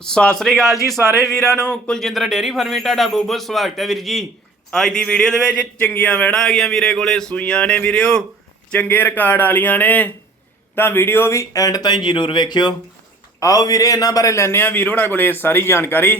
ਸਤਿ ਸ੍ਰੀ ਅਕਾਲ ਜੀ ਸਾਰੇ ਵੀਰਾਂ ਨੂੰ। ਕੁਲਜਿੰਦਰ ਡੇਰੀ ਫਾਰਮੀ ਤੁਹਾਡਾ ਬਹੁਤ ਬਹੁਤ ਸਵਾਗਤ ਹੈ ਵੀਰ ਜੀ। ਅੱਜ ਦੀ ਵੀਡੀਓ ਦੇ ਵਿੱਚ ਚੰਗੀਆਂ ਵੈੜਾਂ ਆ ਗਈਆਂ ਵੀਰੇ ਕੋਲੇ ਸੂਈਆਂ ਨੇ ਵੀਰਿਓ ਚੰਗੇ ਰਿਕਾਰਡ ਵਾਲੀਆਂ ਨੇ। ਤਾਂ ਵੀਡੀਓ ਵੀ ਐਂਡ ਤਾਈਂ ਜ਼ਰੂਰ ਵੇਖਿਓ। ਆਓ ਵੀਰੇ ਇਹਨਾਂ ਬਾਰੇ ਲੈਣੇ ਆ ਵੀਰੋੜਾ ਕੋਲੇ ਸਾਰੀ ਜਾਣਕਾਰੀ।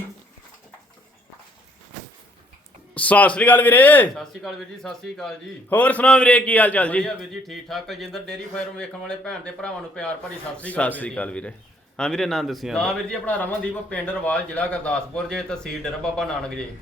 ਸਤਿ ਸ੍ਰੀ ਅਕਾਲ ਵੀਰੇ। ਸਤਿ ਸ਼੍ਰੀ ਅਕਾਲ ਵੀਰ ਜੀ ਸਤਿ ਸ਼੍ਰੀ ਅਕਾਲ ਜੀ। ਹੋਰ ਸੁਣਾਓ ਵੀਰੇ ਕੀ ਹਾਲ ਚਾਲ ਜੀ? ਵਧੀਆ ਵੀਰ ਜੀ ਠੀਕ ਠਾਕ। ਕੁਲਜਿੰਦਰ ਡੇਰੀ ਫਾਰਮ ਵੇਖਣ ਵਾਲੇ ਭੈਣ ਤੇ ਭਰਾਵਾਂ ਨੂੰ ਪਿਆਰ ਭਰੀ ਸਤਿ ਸ਼੍ਰੀ ਅਕਾਲ ਸਤਿ ਸ੍ਰੀ ਅਕਾਲ ਵੀਰੇ। ਹਾਂ ਵੀਰੇ ਨਾਂ ਦੱਸਿਆ ਨਾ ਵੀਰ ਜੀ ਆਪਣਾ ਰਮਨਦੀਪ ਪਿੰਡ ਰਵਾਲ ਜ਼ਿਲ੍ਹਾ ਗੁਰਦਾਸਪੁਰ ਜੇ ਤਹਿਸੀਲ ਡੇਰਾ ਬਾਬਾ ਨਾਨਕ ਜੀ।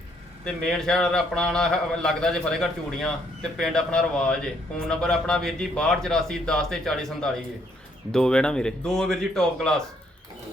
ਤੇ ਮੇਨ ਸ਼ਹਿਰ ਆਪਣਾ ਨਾ ਹੈ- ਲੱਗਦਾ ਜੇ ਫਤਿਹਗੜ੍ਹ ਚੂੜੀਆਂ ਤੇ ਪਿੰਡ ਆਪਣਾ ਰਵਾਲ ਜੇ। ਫੋਨ ਨੰਬਰ ਆਪਣਾ ਵੀਰ ਜੀ 6284 10 ਤੇ 4047 ਜੇ। ਦੋ ਵੈੜਾਂ ਵੀਰੇ। ਦੋ ਵੀਰ ਜੀ ਟੌਪ ਕਲਾਸ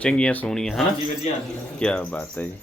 ਚੰਗੀਆਂ ਸੋਹਣੀਆਂ ਹਨਾ? ਹਾਂਜੀ ਵੀਰ ਜੀ ਹਾਂਜੀ। ਕੀ ਬਾਤ ਹੈ ਜੀ।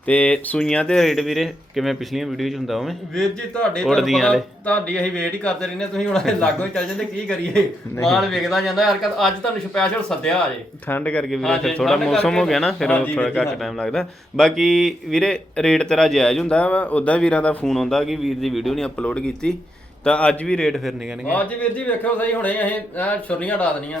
ਤੇ ਸੂਈਆਂ ਤੇ ਰੇਟ ਵੀਰੇ ਕਿਵੇਂ ਪਿਛਲੀਆਂ ਵੀਡੀਓ 'ਚ ਹੁੰਦਾ ਉਵੇਂ? ਵੀਰ ਜੀ ਤੁਹਾਡੇ ਉੜਦੀਆਂ ਤੁਹਾਨੂੰ ਵਾਲੇ। ਤੁਹਾਡੀ ਅਸੀਂ ਵੇਟ ਹੀ ਕਰਦੇ ਰਹਿੰਦੇ ਤੁਸੀਂ ਹੁਣ ਇਹ ਲਾਗੋਂ ਹੀ ਚੱਲ ਜਾਂਦੇ ਕੀ ਕਰੀਏ? ਮਾਲ ਵਿਕਦਾ ਜਾਂਦਾ ਯਾਰ ਕਿ ਅੱਜ ਤੁਹਾਨੂੰ ਸਪੈਸ਼ਲ ਸੱਦਿਆ ਆ ਜੇ ਠੰਡ ਕਰਕੇ ਵੀਰੇ ਹਾਂਜੀ, ਫਿਰ ਥੋੜਾ ਠੰਡ ਮੌਸਮ ਹੋ ਕਰਕੇ ਗਿਆ ਨਾ ਫਿਰ ਹਾਂਜੀ, ਥੋੜਾ ਘੱਟ। ਟਾਈਮ ਲੱਗਦਾ। ਬਾਕੀ ਵੀਰੇ ਰੇਟ ਤੇਰਾ ਜਾਇਜ਼ ਹੁੰਦਾ ਵਾ ਉਦਾਂ ਵੀਰਾਂ ਦਾ ਫੋਨ ਆਉਂਦਾ ਕਿ ਵੀਰ ਦੀ ਵੀਡੀਓ ਨਹੀਂ ਅਪਲੋਡ ਕੀਤੀ। ਤਾਂ ਅੱਜ ਵੀ ਰੇਟ ਫਿਰ ਨਹੀਂ ਕਹਿਣਗੇ ਅੱਜ ਵੀਰ ਜੀ ਵੇਖਿਓ ਸਹੀ ਹੁਣੇ ਅਸੀਂ ਛੁਰੀਆਂ ਡਾ ਦੇਣੀਆਂ।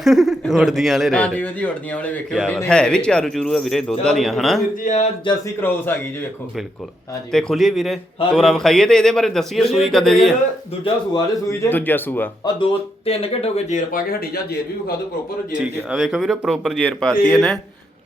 ਉੜਦੀਆਂ ਵਾਲੇ ਰੇਟ। ਹਾਂਜੀ ਵੀਰ ਜੀ ਉੜਦੀਆਂ ਵਾਲੇ ਵੇਖਿਓ ਹੈ ਵੀ ਚਾਰੂ ਚੂਰੂ ਆ ਵੀਰੇ ਦੁੱਧ ਵਾਲੀਆਂ ਹਨਾ? ਵੀਰ ਜੀ ਆ ਜਰਸੀ ਕ੍ਰੋਸ ਆ ਗਈ ਜੀ ਵੇਖੋ। ਬਿਲਕੁਲ। ਤੇ ਖੋਲੀਏ ਵੀਰੇ। ਤੋਰਾ ਵਿਖਾਈਏ ਤੇ ਇਹਦੇ ਬਾਰੇ ਦੱਸੀਏ ਸੂਈ ਕਦੇ ਦੀ ਹੈ? ਦੂਜਾ ਸੂਆ ਦੇ ਸੂਈ ਜੇ। ਦੂਜਾ ਸੂਆ। ਆ ਦੋ ਤਿੰਨ ਘੰਟੇ ਹੋ ਗਏ ਜੇਰ ਪਾ ਕੇ ਹੱਡੀ ਜਾ ਜੇਰ ਵੀ ਵਿਖਾ ਦਿਓ ਪ੍ਰੋਪਰ ਜੇਰ ਠੀਕ ਆ ਵੇਖੋ ਵੀਰੇ ਪ੍ਰੋਪਰ ਜੇਰ ਪਾਤੀ ਇਹਨੇ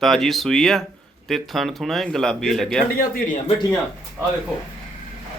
ਤਾਜੀ ਸੂਈ ਆ ਤੇ ਥਣ ਥੁਣਾ ਗੁਲਾਬੀ ਲੱਗਿਆ। ਠੰਡੀਆਂ ਧੀੜੀਆਂ ਮਿੱਠੀਆਂ। ਆ ਵੇਖੋ।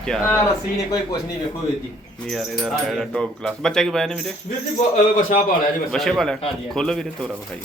ਕੀ ਆ ਰੱਸੀ ਨੇ ਕੋਈ ਕੁਛ ਨਹੀਂ ਵੇਖੋ ਵੀਰ ਜੀ। ਯਾਰ ਇਹਦਾ ਬੈੜਾ ਟੌਪ ਕਲਾਸ ਬੱਚਾ ਕੀ ਪਾਇਆ ਨੇ ਵੀਰੇ? ਵੀਰ ਜੀ ਬ- ਅਹ ਵਛਾ ਪਾ ਲਿਆ ਜੀ ਵਛਾ ਵਸ਼ੇ ਵਾਲਾ ਹਾਂਜੀ ਹਾਂਜੀ। ਖੋਲੋ ਵੀਰੇ ਤੋਰਾ ਵਿਖਾਈਏ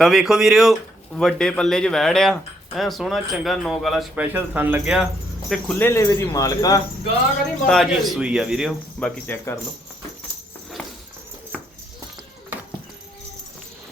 ਤਾਂ ਵੇਖੋ ਵੀਰਿਓ ਵੱਡੇ ਪੱਲੇ 'ਚ ਵੈੜਿਆ ਐ ਸੋਹਣਾ ਚੰਗਾ ਨੋਕ ਵਾਲਾ ਸਪੈਸ਼ਲ ਥਣ ਲੱਗਿਆ। ਤੇ ਖੁੱਲੇ ਲੇਵੇ ਦੀ ਮਾਲਕਾ ਗਾਂ ਕਰੀ ਮਾਰ ਤਾਜੀ ਸੂਈ ਆ ਵੀਰਿਓ ਬਾਕੀ ਚੈੱਕ ਕਰ ਲਓ।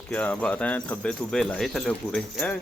ਕੀ ਬਾਤ ਹੈ ਥੱਬੇ ਥੁੱਬੇ ਲਾਏ ਥੱਲੇ ਪੂਰੇ। ਐ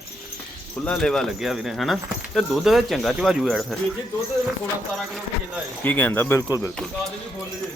ਖੁੱਲਾ ਲੇਵਾ ਲੱਗਿਆ ਵੀਰੇ ਹਨਾ? ਤੇ ਦੁੱਧ ਚੰਗਾ ਚਵਾਜੂ ਐੜ ਫਿਰ। ਵੀਰ ਜੀ ਦੁੱਧ ਦੇ 16 17 ਕਿਲੋ ਵੀ ਜਿੰਦਾ ਹੈ ਕੀ ਕਹਿੰਦਾ? ਬਿਲਕੁਲ ਬਿਲਕੁਲ। ਕਾਦ ਵੀ ਫੁੱਲ ਜੇ।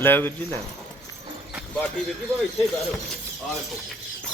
ਲੈ ਵੀਰ ਜੀ ਲੈ। ਬਾਕੀ ਵੀਰ ਜੀ ਭਾਵੇਂ ਇੱਥੇ ਹੀ ਬਹਿ ਆ ਵੇਖੋ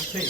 ਇੱਥੇ ਹੀ।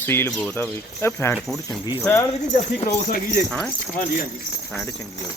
ਸੀਲ ਬਹੁਤ ਆ ਬਈ। ਇਹ ਫੈਂਟ ਫੂਡ ਚੰਗੀ ਹੋ ਸੈਣ ਵੀ ਜੱਸੀ ਕ੍ਰੋਸ ਹੈਗੀ ਜੇ। ਹਾਂ? ਹਾਂਜੀ ਹਾਂਜੀ। ਫੈਂਟ ਚੰਗੀ ਹੋ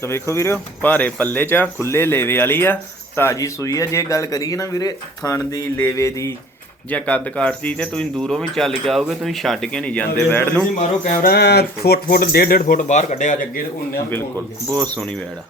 ਤਾਂ ਵੇਖੋ ਵੀਰੋ ਭਾਰੇ ਪੱਲੇ 'ਚ ਖੁੱਲੇ ਲੇਵੇ ਵਾਲੀ ਆ। ਤਾਜੀ ਸੂਈ ਆ ਜੇ ਗੱਲ ਕਰੀਏ ਨਾ ਵੀਰੇ ਥਣ ਦੀ ਲੇਵੇ ਦੀ ਜਾਂ ਕੱਦ ਕਾਠ ਦੀ ਤੇ ਤੁਸੀਂ ਦੂਰੋਂ ਵੀ ਚੱਲ ਕੇ ਆਓਗੇ ਤੁਸੀਂ ਛੱਡ ਕੇ ਨਹੀਂ ਜਾਂਦੇ ਬੈੜ ਨੂੰ। ਮਾਰੋ ਕੈਮਰਾ ਫੁੱਟ ਫੁੱਟ ਡੇਢ ਡੇਢ ਫੁੱਟ ਬਾਹਰ ਕੱਢਿਆ ਅੱਜ ਅੱਗੇ ਉਹਨੇ ਬਿਲਕੁਲ ਬਹੁਤ ਸੋਹਣੀ ਵੈੜ ਆ।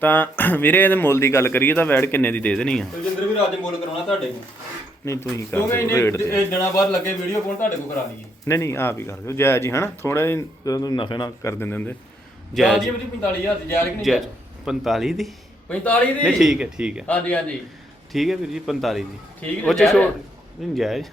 ਤਾਂ ਵੀਰੇ ਇਹਦੇ ਮੁੱਲ ਦੀ ਗੱਲ ਕਰੀਏ ਤਾਂ ਵੈੜ ਕਿੰਨੇ ਦੀ ਦੇ ਦੇਣੀ ਆ? ਕੁਲਜਿੰਦਰ ਵੀ ਰਾਜ ਮੁੱਲ ਕਰਾਉਣਾ ਤੁਹਾਡੇ ਕੋਲ। ਨਹੀਂ ਤੁਸੀਂ ਕਰ ਦਿਓ ਰੇਟ ਦਿਨਾਂ ਬਾਅਦ ਲੱਗੇ ਵੀਡੀਓ ਕੋਲ ਤੁਹਾਡੇ ਕੋਲ ਕਰਾ ਲਈਏ। ਨਹੀਂ ਨਹੀਂ ਆਪ ਹੀ ਕਰ ਦਿਓ। ਜਾਇਜ਼ ਹੀ ਹਨਾ? ਥੋੜਾ ਜਿਹਾ ਨਫੇ ਨਾਲ ਕਰ ਦਿੰਦੇ ਹੁੰਦੇ। ਜਾਇਜ਼ ਜੀ। ਵੀਰ 45000 ਦੀ ਜਾਇਜ਼ ਕਿ ਨਹੀਂ ਜਾਇਜ਼ 45 ਦੀ? 45 ਦੀ? ਨਹੀਂ ਠੀਕ ਹੈ ਠੀਕ ਹੈ। ਹਾਂਜੀ ਹਾਂਜੀ। ਠੀਕ ਹੈ ਵੀਰ ਜੀ 45 ਦੀ। ਠੀਕ ਉਹ ਹੈ ਚ ਛੋੜ ਨਹੀਂ ਜਾਇਜ਼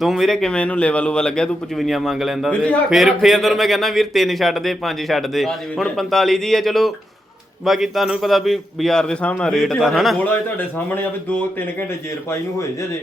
ਤੂੰ ਵੀਰੇ ਕਿਵੇਂ ਇਹਨੂੰ ਲੈਵਲ ਲੂਵਾ ਲੱਗਿਆ? ਤੂੰ 55 ਮੰਗ ਲੈਂਦਾ ਵੀਰ ਜੀ, ਤੇ ਹੱਕ ਫਿਰ ਹੱਕ ਫਿਰ ਤੈਨੂੰ ਮੈਂ ਕਹਿੰਦਾ ਵੀਰ ਤਿੰਨ ਛੱਡ ਦੇ ਪੰਜ ਛੱਡ ਦੇ। ਹਾਂਜੀ ਵੀਰ ਹੁਣ ਜੀ। 45 ਦੀ ਹੈ ਚਲੋ। ਬਾਕੀ ਤੁਹਾਨੂੰ ਵੀ ਪਤਾ ਵੀ ਬਾਜ਼ਾਰ ਦੇ ਨਾਲ ਰੇਟ ਤਾਂ ਹਨਾ। ਗੋਲਾ ਤੁਹਾਡੇ ਸਾਹਮਣੇ ਆ ਵੀ 2-3 ਘੰਟੇ ਜੇਰ ਪਾਈ ਨੂੰ ਹੋਏ ਜੇ ਅਜੇ।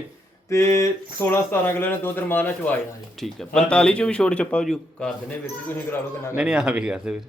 ਤੇ 16-17 ਕਿਲੋ ਨੇ ਦੋ ਦਰਮਾਨ ਚ ਆਇਆ ਜੀ। ਠੀਕ ਹੈ। 45 ਚ ਵੀ ਛੋੜ ਛਪਾਓ ਜੂ? ਕਰ ਦਿੰਦੇ ਵੀਰ ਜੀ ਤੁਸੀਂ ਕਰਾ ਲਓ ਕਿੰਨਾ ਨਹੀਂ ਨਹੀਂ ਆ ਵੀ ਕਰਦੇ ਵੀਰ।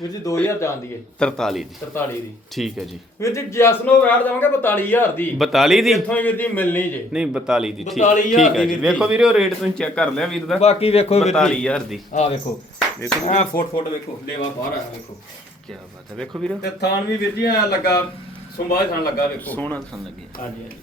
ਵੀਰ ਜੀ 2000 ਜਾਂਦੀ ਹੈ। 43 ਦੀ। 43 ਦੀ। ਠੀਕ ਹੈ ਜੀ। ਵੀਰ ਜੀ ਜਸਨੋ ਵੈਟ ਦੇਵਾਂਗੇ 42000 ਦੀ। 42 ਦੀ? ਇੱਥੋਂ ਹੀ ਵੀਰ ਜੀ ਮਿਲਣੀ ਜੇ। ਨਹੀਂ 42 ਦੀ ਠੀਕ। 42,000 ਠੀਕ ਹੈ ਦੀ ਜੀ। ਵੇਖੋ ਵੀਰੇ ਉਹ ਰੇਟ ਤੁਸੀਂ ਚੈੱਕ ਕਰ ਲਿਆ ਵੀਰ ਦਾ। ਬਾਕੀ ਵੇਖੋ ਵੀਰ ਜੀ। 42000 ਦੀ। ਆ ਵੇਖੋ। ਵੇਖੋ ਆ ਫੋਟ ਫੋਟ ਵੇਖੋ। ਲੇਵਾ ਬਾਹਰ ਆ ਵੇਖੋ। ਕੀ ਬਾਤ ਹੈ। ਵੇਖੋ ਵੀਰੇ। ਤੇ ਥਾਨ ਵੀ ਵੀਰ ਜੀ ਐ ਲੱਗਾ ਸੁੰਬਾਹ ਥਾਨ ਲੱਗਾ ਵੇਖੋ। ਸੋਹਣਾ ਸਨ ਲੱਗੇ ਹਾਂਜੀ ਹਾਂਜੀ।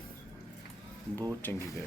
ਬਹੁਤ ਚੰਗੀ ਵੇੜ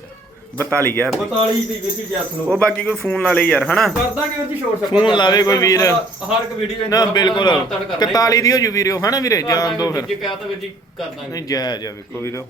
42000 ਦੀ। 42 ਦੀ ਵੀਰ ਜੀ ਜਸਨੋ ਉਹ ਬਾਕੀ ਕੋਈ ਫੋਨ ਲਾ ਲੇ ਯਾਰ ਹਨਾ? ਕਰਦਾ ਕਿ ਵੀਰ ਜੀ ਸ਼ੋਰਟ ਫੋਨ ਲਾਵੇ ਕੋਈ ਵੀਰ। ਹਰ ਇੱਕ ਵੀਡੀਓ ਨਾ ਬਿਲਕੁਲ। 41 ਦੀ ਹੋ ਜੂ ਵੀਰੇ ਹਨਾ ਵੀਰੇ? ਜਾਣ ਦੋ ਫਿਰ। ਜੇ ਕਹਾਂ ਤਾਂ ਵੀਰ ਜੀ ਕਰ ਦਾਂਗੇ। ਨਹੀਂ ਜਾਇਜ਼ ਆ ਵੇਖੋ ਵੀਰੇ।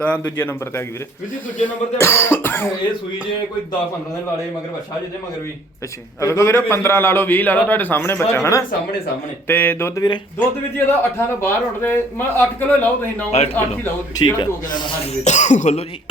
ਤਾਂ ਦੂਜੇ ਨੰਬਰ ਤੇ ਆ ਗਈ ਵੀਰੇ। ਵੀਰ ਜੀ ਦੂਜੇ ਨੰਬਰ ਤੇ ਆਪਾਂ ਇਹ ਸੂਈ ਜੇ ਕੋਈ 10 15 ਦਿਨ ਲਾਲੇ ਮਗਰ ਵੱਛਾ ਜਿਹਦੇ ਮਗਰ ਵੀ। ਅੱਛਾ। ਆ ਵੇਖੋ ਵੀਰੇ 15 ਲਾ ਲਓ 20 ਲਾ ਲਓ ਤੁਹਾਡੇ ਸਾਹਮਣੇ ਬੱਚਾ ਹਨਾ? ਸਾਹਮਣੇ ਸਾਹਮਣੇ। ਤੇ ਦੁੱਧ ਵੀਰੇ? ਦੁੱਧ ਵੀਰ ਜੀ ਇਹਦਾ 8 ਤੋਂ ਬਾਹਰ ਉੱਠਦੇ ਮੈਂ 8 ਕਿਲੋ ਲਾਓ ਤੁਸੀਂ 9 ਅੱਠ 8 ਹੀ ਲਾਓ। ਠੀਕ ਹੈ। ਦੋ ਕੇ ਖੋਲੋ ਜੀ।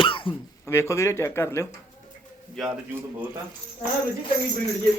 ਵੇਖੋ ਵੀਰੇ ਚੈੱਕ ਕਰ ਲਿਓ। ਯਾਦ ਜੂਤ ਬਹੁਤ ਆ। ਆ ਵੀਰ ਜੀ ਚੰਗੀ ਬਰੀਡ ਜੇ।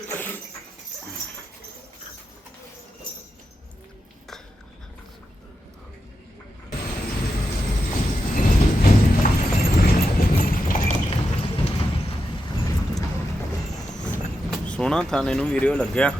ਸੋਹਣਾ ਥਾਨੇ ਨੂੰ ਵੀਰੇ ਉਹ ਲੱਗਿਆ।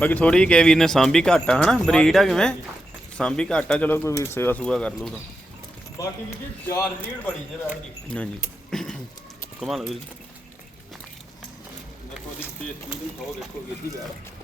ਬਾਕੀ ਥੋੜੀ ਜਿਹੀ ਵੀਰ ਨੇ ਸਾਂਭੀ ਘੱਟ ਹਨਾ? ਬਰੀਡ ਆ ਕਿਵੇਂ? ਸਾਂਭੀ ਘੱਟ ਚਲੋ ਕੋਈ ਵੀਰ ਸੇਵਾ ਸੂਆ ਕਰ ਲੂਗਾ ਬਾਕੀ ਜੀ ਜਾਨ ਬਰੀਡ ਬੜੀ ਜੇ ਬੈਠ ਦੀ। ਹਾਂਜੀ। ਕਮਾ ਲਓ ਵੀਰ। ਦੇਖੋ ਦੀ ਫੇਸ ਨੂੰ ਦਿਖਾਓ ਦੇਖੋ ਵੀਰ ਬੈਠ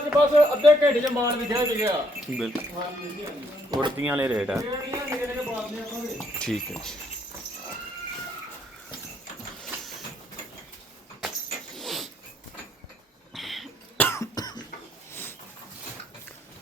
ਚ ਬਸ ਅੱਧੇ ਘੰਟੇ ਚ ਮਾਲ ਵਿਖਿਆ ਵਿਖਿਆ ਬਿਲਕੁਲ। ਹਾਂਜੀ ਉੜਤੀਆਂ ਵਾਲੇ ਰੇਟ ਆ। ਕਿਹੜੀਆਂ ਨਿਕੇ ਨਿਕੇ ਬਾਤ ਨੇ ਆਪਾਂ ਦੇ ਠੀਕ ਹੈ ਜੀ।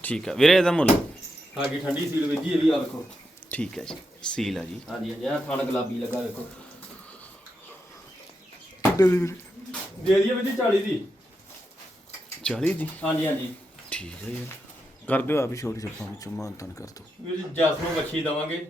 ਠੀਕ ਆ। ਵੀਰੇ ਇਹਦਾ ਮੁੱਲ? ਹਾਂਜੀ ਠੰਡੀ ਸੀਲ ਵੀਰ ਜੀ ਇਹ ਵੀ ਆ ਵੇਖੋ। ਠੀਕ ਹੈ ਜੀ। ਸੀਲ ਆ ਜੀ। ਹਾਂਜੀ ਹਾਂਜੀ ਆ ਖਾਣ ਗੁਲਾਬੀ ਲੱਗਾ ਵੇਖੋ। ਕਿੱਡੇ ਦੀ ਵੀਰੇ? ਦੇ ਵੀਰ ਜੀ 40 ਦੀ। 40 ਦੀ ਹਾਂਜੀ ਹਾਂਜੀ। ਠੀਕ ਹੈ ਯਾਰ ਕਰ ਦਿਓ ਆਪ ਹੀ ਛੋਟੀ ਚੱਪਾਂ ਵਿੱਚੋਂ ਮਾਨਤਨ ਕਰ ਦਿਓ ਵੀਰ ਜਸ ਨੂੰ ਦਵਾਂਗੇ।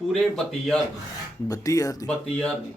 ਪੂਰੇ 32000 ਦੀ। 32000 ਦੀ? 32000 ਦੀ।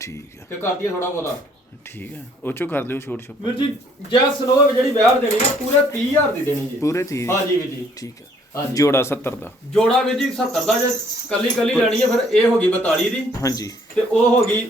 ਠੀਕ ਹੈ। ਤੇ ਕਰ ਦਈਏ ਥੋੜਾ ਬੋਲਾ ਠੀਕ ਹੈ। ਉਹ ਚੋਂ ਕਰ ਲਿਓ ਛੋਟੀ ਛੱਪਾਂ ਵੀਰ ਜੀ ਜਸ ਨੂੰ ਜਿਹੜੀ ਵਿਆਹ ਦੇਣੀ ਨਾ ਪੂਰੇ 30000 ਦੀ ਦੇਣੀ ਜੀ। ਪੂਰੇ 30 ਹਾਂਜੀ ਵੀਰ ਜੀ। ਠੀਕ ਹੈ। ਹਾਂਜੀ। ਜੋੜਾ 70 ਦਾ। ਜੋੜਾ ਵੀਰ ਜੀ 70 ਦਾ ਜੇ ਕੱਲੀ ਕੱਲੀ ਲੈਣੀ ਹੈ ਫਿਰ ਇਹ ਹੋ ਗਈ 42 ਦੀ। ਹਾਂਜੀ। ਤੇ ਉਹ ਹੋ ਗਈ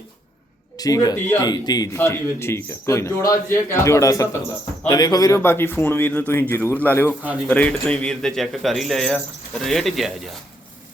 ਠੀਕ ਹੈ 30,000 30 30 ਹਾਂਜੀ ਦੀ ਵੀਰ ਜੀ। ਠੀਕ ਹੈ ਕੋਈ ਨਾ। ਜੋੜਾ ਜੇ ਕਹਿ ਜੋੜਾ ਸਕਦੇ 70 ਦਾ। ਤੇ ਵੇਖੋ ਵੀਰੋ ਬਾਕੀ ਫੋਨ ਵੀਰ ਨੂੰ ਤੁਸੀਂ ਜ਼ਰੂਰ ਲਾ ਲਿਓ। ਰੇਟ ਤੁਸੀਂ ਵੀਰ ਦੇ ਚੈੱਕ ਕਰ ਹੀ ਲਏ ਆ। ਰੇਟ ਜਾਇਜ਼ ਆ।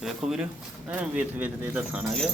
ਵੇਖੋ ਵੀਰੋ ਐ ਵੇਥ ਵੇਥ ਦੇ ਦੱਸਣ ਆ ਗਿਆ।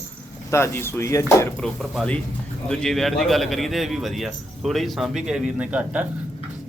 ਤਾਜੀ ਸੂਈ ਆ ਜੇਰ ਪ੍ਰੋਪਰ ਪਾਲੀ ਦੂਜੀ ਵੈਟ ਦੀ ਗੱਲ ਕਰੀਏ ਤੇ ਇਹ ਵੀ ਵਧੀਆ। ਥੋੜੀ ਜਿਹੀ ਸਾਂਭੀ ਕੇ ਵੀਰ ਨੇ ਘੱਟ।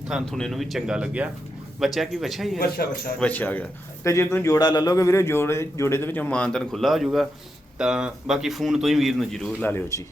ਥਾਂ ਥੁਣੇ ਨੂੰ ਵੀ ਚੰਗਾ ਲੱਗਿਆ। ਬੱਚਾ ਕੀ ਬੱਚਾ ਹੀ ਹੈ ਬੱਚਾ, ਬੱਚਾ। ਬੱਚਾ ਗਿਆ। ਤੇ ਜੇ ਤੁਸੀਂ ਜੋੜਾ ਲੈ ਲਓਗੇ ਵੀਰੇ ਜੋੜੇ ਜੋੜੇ ਦੇ ਵਿੱਚੋਂ ਮਾਨਤਨ ਖੁੱਲਾ ਹੋ ਜਾਊਗਾ। ਤਾਂ ਬਾਕੀ ਫੋਨ ਤੋਂ ਹੀ ਵੀਰ ਨੂੰ ਜ਼ਰੂਰ ਲਾ ਲਿਓ ਜੀ।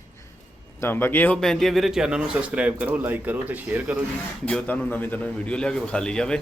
ਤਾਂ ਬਾਕੀ ਇਹੋ ਬੇਨਤੀ ਹੈ ਵੀਰੇ ਚੈਨਲ ਨੂੰ ਸਬਸਕ੍ਰਾਈਬ ਕਰੋ ਲਾਈਕ ਕਰੋ ਤੇ ਸ਼ੇਅਰ ਕਰੋ ਜੀ ਜੋ ਤੁਹਾਨੂੰ ਨਵੇਂ ਤੋਂ ਨਵੇਂ ਵੀਡੀਓ ਲਿਆ ਕੇ ਵਿਖਾ ਲਈ ਜਾਵੇ।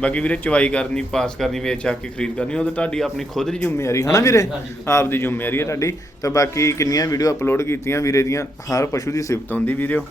ਬਾਕੀ ਵੀਰੇ ਚਵਾਈ ਕਰਨੀ ਪਾਸ ਕਰਨੀ ਵੇਚ ਆ ਕੇ ਖਰੀਦ ਕਰਨੀ ਉਹ ਤਾਂ ਤੁਹਾਡੀ ਆਪਣੀ ਖੁਦ ਦੀ ਜ਼ਿੰਮੇਵਾਰੀ ਹੈ ਨਾ ਵੀਰੇ। ਆਪ ਦੀ ਜ਼ਿੰਮੇਵਾਰੀ ਹੈ ਤੁਹਾਡੀ। ਤਾਂ ਬਾਕੀ ਕਿੰਨੀਆਂ ਵੀਡੀਓ ਅਪਲੋਡ ਕੀਤੀਆਂ ਵੀਰੇ ਦੀਆਂ ਹਰ ਪਸ਼ੂ ਦੀ ਸਿਫਤ ਹੁੰਦੀ ਵੀਡੀਓ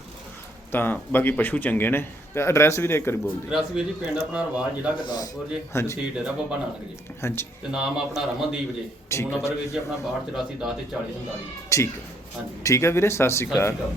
ਤਾਂ ਬਾਕੀ ਪਸ਼ੂ ਚੰਗੇ ਨੇ। ਤੇ ਐਡਰੈਸ ਵੀਰੇ ਇੱਕ ਵਾਰੀ ਬੋਲ ਦਿਓ। ਰਸ ਵੀਰ ਜੀ ਪਿੰਡ ਆਪਣਾ ਰਵਾਜ ਜ਼ਿਲ੍ਹਾ ਗੁਰਦਾਸਪੁਰ ਜੇ। ਤਹਿਸੀਲ ਡੇਰਾ ਬਾਬਾ ਨਾਨਕ ਜੀ। ਹਾਂਜੀ। ਤੇ ਨਾਮ ਆਪਣਾ ਰਮਨਦੀਪ ਜੀ। ਫੋਨ ਨੰਬਰ ਵੀਰ ਜੀ ਆਪਣਾ 6284 10 ਤੇ 40 47 ਠੀਕ ਹੈ। ਹਾਂਜੀ ਠੀਕ ਹੈ ਵੀਰੇ ਸਤਿ ਸ਼੍ਰੀ ਅਕਾਲ।